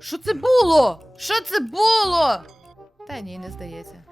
Що це було? Що це було? Та ні, не здається.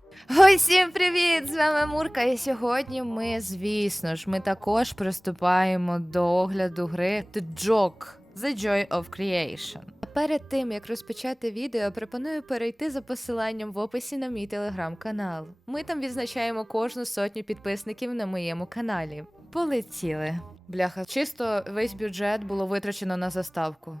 Ой, привіт! З вами Мурка. І сьогодні ми, звісно ж, ми також приступаємо до огляду гри The Jog The Joy of Creation. А перед тим як розпочати відео, пропоную перейти за посиланням в описі на мій телеграм-канал. Ми там відзначаємо кожну сотню підписників на моєму каналі. Полетіли. Бляха, чисто весь бюджет було витрачено на заставку.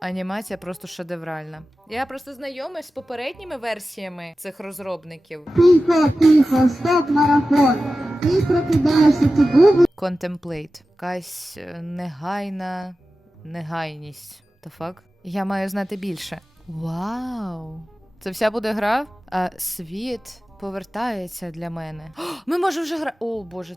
Анімація просто шедевральна. Я просто знайомий з попередніми версіями цих розробників. Тихо, тихо, стоп, марафон. Ти прокидаєшся, був Contemplate. Якась е, негайна негайність. Та фак? Я маю знати більше. Вау! Це вся буде гра? А світ повертається для мене. О, ми можемо вже грати. О, боже,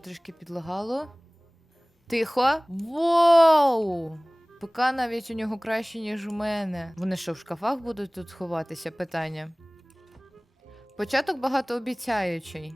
трішки підлагало. Тихо. Воу! ПК навіть у нього краще, ніж у мене. Вони що, в шкафах будуть тут ховатися? Питання. Початок багатообіцяючий.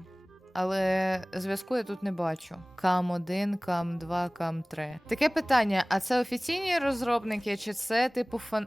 Але зв'язку я тут не бачу. Кам 1, кам 2, кам 3. Таке питання: а це офіційні розробники, чи це типу фан.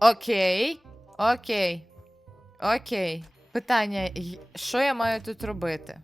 Окей. Окей. Окей. Питання: що я маю тут робити?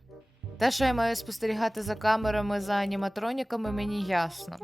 Те, що я маю спостерігати за камерами, за аніматроніками, мені ясно.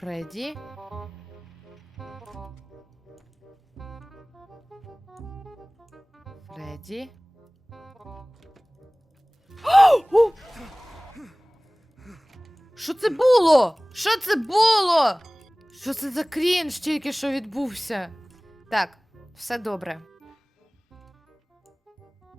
Фредді. Фредді. Що це було? Що це було? Що це за крінж тільки що відбувся? Так, все добре.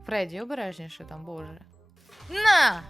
Фредді, обережніше там, боже. На!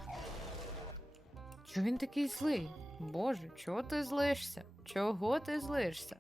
Чого він такий злий? Боже, чого ти злишся? Чого ти злишся?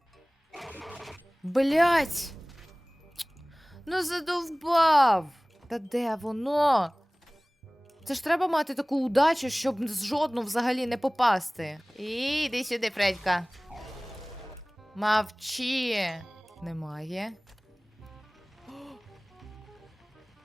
Блять! Ну задовбав! Та де воно? Це ж треба мати таку удачу, щоб з жодну взагалі не попасти. І йди сюди, Фредька. Мовчи. Немає.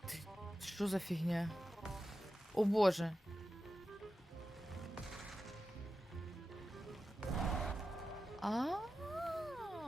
Ти, що за фігня? О боже.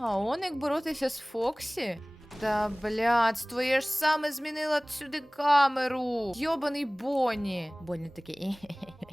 А, он як боротися з Фоксі? Та блядь, твоє ж саме змінила сюди камеру. Йобаний Бонні. Бонні такий.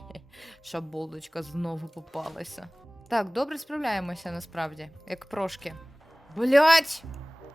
Шаболочка знову попалася. Так, добре справляємося насправді, як прошки. Блять!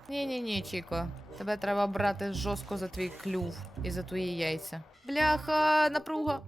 Ні-ні-ні, Чіко. Тебе треба брати жорстко за твій клюв і за твої яйця. Бляха, напруга.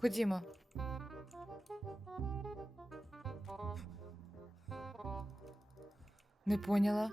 Ходімо. Не поняла.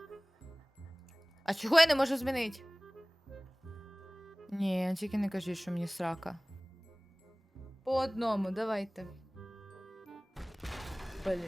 А чого я не можу змінити? Ні, тільки не кажіть, що мені срака. По одному, давайте. Блін.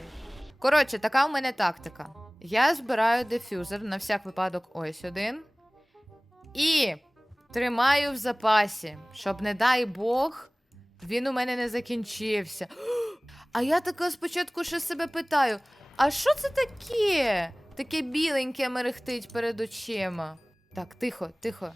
Коротше, така у мене тактика. Я збираю дефюзер на всяк випадок ось один. І тримаю в запасі, щоб, не дай Бог, він у мене не закінчився. А я така спочатку ще себе питаю: а що це таке? Таке біленьке мерехтить перед очима. Так, тихо, тихо,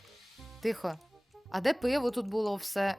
тихо. А де пиво тут було все?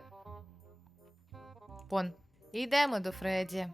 Пон. Йдемо до Фредді.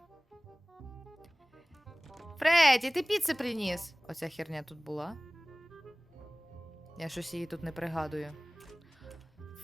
Фредді, ти піци приніс. Оця херня тут була. Я щось її тут не пригадую.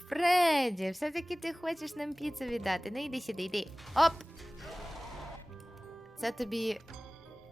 Фредді, все-таки ти хочеш нам піцу віддати. Ну йди сюди, йди. Оп! Це тобі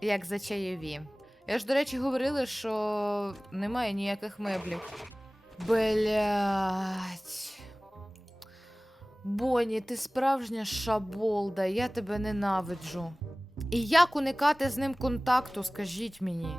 як за чайові. Я ж, до речі, говорила, що немає ніяких меблів. Блять. Бонні, ти справжня шаболда, я тебе ненавиджу. І як уникати з ним контакту, скажіть мені.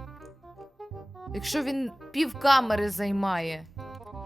Якщо він пів камери займає.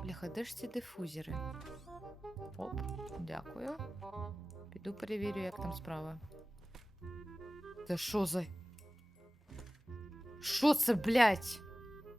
Бляха, де ж ці дифузери? Оп, дякую. Піду перевірю, як там справа. Та що за. Що це, блядь?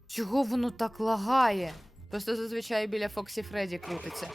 Чого воно так лагає? Просто зазвичай біля Фоксі Фредді крутиться.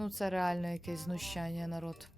Ну, це реально якесь знущання, народ.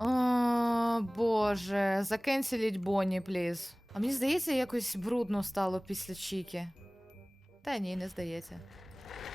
О, боже, закенселіть Бонні, пліз. А мені здається, якось брудно стало після Чіки. Та ні, не здається.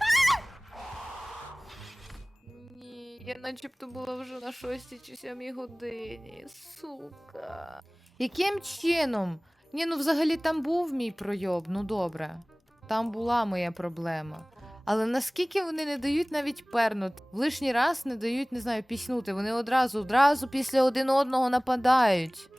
Ні, я начебто була вже на шостій чи сьомій годині. Сука. Яким чином? Ні, ну взагалі там був мій пройоб, ну добре. Там була моя проблема. Але наскільки вони не дають навіть пернути, в лишній раз не дають, не знаю, піснути. Вони одразу, одразу після один одного нападають.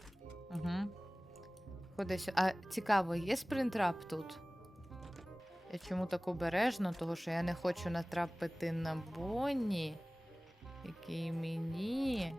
Угу. Ходи сю- А цікаво, є спринтрап тут? Я чому так обережно? Того, що я не хочу натрапити на Бонні, який мені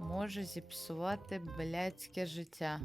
може зіпсувати блядське життя.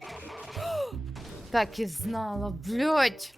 Так і знала, блядь!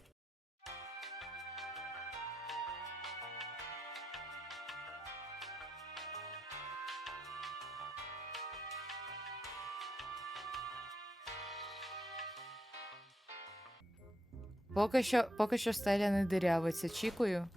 Поки що, поки що стеля не дирявиться. Чікую.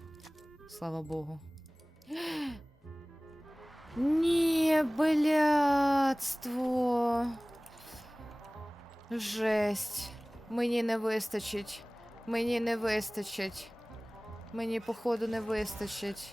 Слава Богу. Ні, блядство. Жесть. Мені не вистачить. Мені не вистачить. Мені, походу, не вистачить.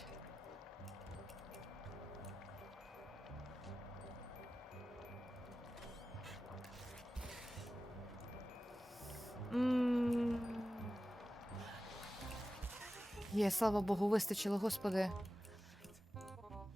Є, слава Богу, вистачило, господи.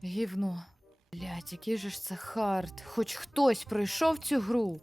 Гівно. Блять, який же ж це хард. Хоч хтось пройшов цю гру.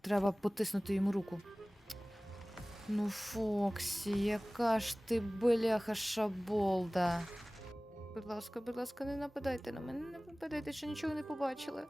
Треба потиснути йому руку. Ну, Фоксі, яка ж ти бляха шаболда. Будь ласка, будь ласка, не нападайте на мене, не нападайте, ще нічого не побачили.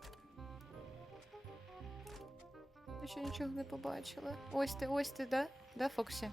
Я ще нічого не побачила. Ось ти, ось ти, да? Да, Фоксі?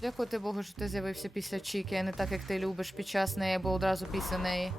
Дякувати Богу, що ти з'явився після Чіки, а не так, як ти любиш під час неї або одразу після неї.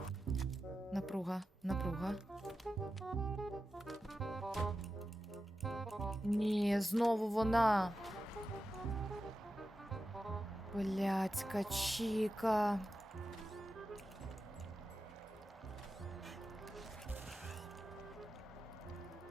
Напруга, напруга. Ні, знову вона. Блядська Чіка.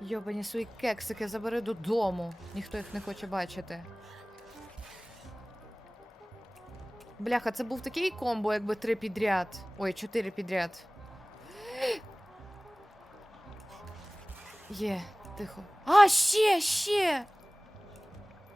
Йобані свої кексики забери додому. Ніхто їх не хоче бачити. Бляха, це був такий комбо, якби три підряд. Ой, чотири підряд. Є, тихо. А, ще, ще!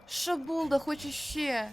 Шабулда хоче ще.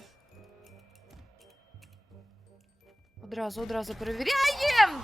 Одразу, одразу перевіряємо!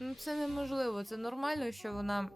Ну, це неможливо, це нормально, що вона.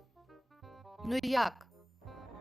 Ну як?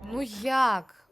Ну як?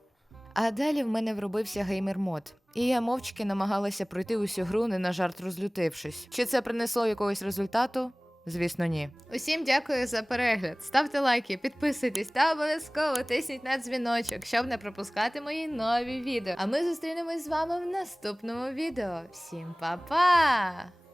А далі в мене вробився геймер-мод. І я мовчки намагалася пройти усю гру, не на жарт розлютившись. Чи це принесло якогось результату? Звісно, ні. Усім дякую за перегляд. Ставте лайки, підписуйтесь та обов'язково тисніть на дзвіночок, щоб не пропускати мої нові відео. А ми зустрінемось з вами в наступному відео. Всім па-па!